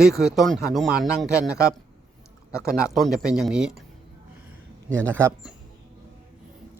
นี่คือต้นหนุมานนั่งแท่นนะครับ ลักษณะต้นจะเป็นอย่างนี้ เนี่ยนะครับ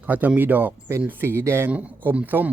เขาจะมีดอกเป็นสีแดงอมส้ม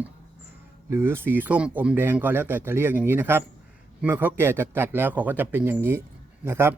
หรือสีส้มอมแดงก็แล้วแต่จะเรียกอย่างนี้นะครับ เมื่อเขาแก่จัดๆแล้วเขาก็จะเป็นอย่างนี้นะครับ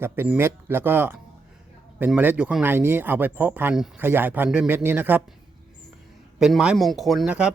จะเป็นเม็ดแล้วก็เป็นเมล็ดอยู่ข้างในนี้เอาไปเพาะพันธุ์ขยายพันธุ์ด้วยเม็ดนี้นะครับ เป็นไม้มงคลนะครับ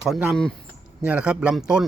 เขานำเนี่ยแหละครับลำต้น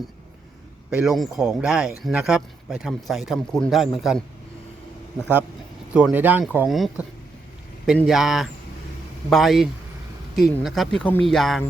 ไปลงของได้นะครับ ไปทำใส่ทำคุณได้เหมือนกันนะครับ ส่วนในด้านของเป็นยาใบกิ่งนะครับที่เขามียาง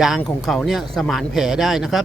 ยางของเขาเนี่ยสมานแผลได้นะครับ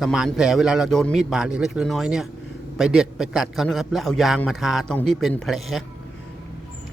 สมานแผลเวลาเราโดนมีดบาดเล็กๆน้อยๆเนี่ย ไปเด็ดไปตัดเขานะครับ แล้วเอายางมาทาตรงที่เป็นแผล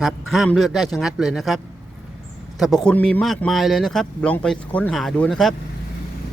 ครับห้ามเลือดได้ชะงัดเลยนะครับสรรพคุณมีมากมายเลยนะครับ ลองไปค้นหาดูนะครับ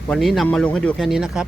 วันนี้นำมาลงให้ดูแค่นี้นะครับ